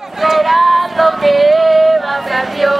Recuperar lo que Eva perdió.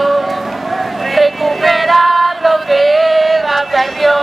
Recuperar lo que Eva perdió.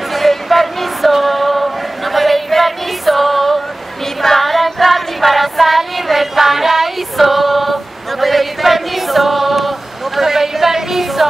No pedí permiso, no pedí permiso, ni para entrar ni para salir del paraíso. No pedí permiso, no pedí permiso,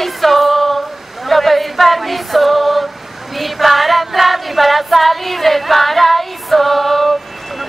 permiso, no pedí permiso, ni para entrar ni para salir del paraíso. No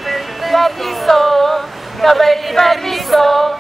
permiso, no pedí permiso,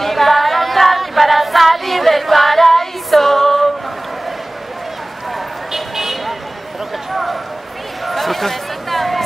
ni para entrar ni para salir del paraíso.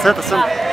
Senta, senta. ¡Ey,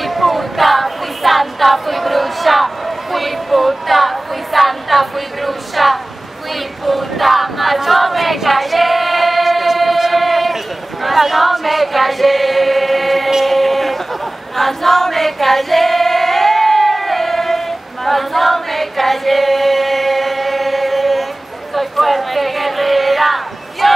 fui puta, fui santa, fui bruja, fui puta, fui santa, fui bruja, fui puta, mas no me callé, mas no me callé, mas no me callé,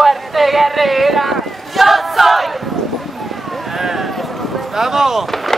fuerte guerrera, yo soy. Vamos.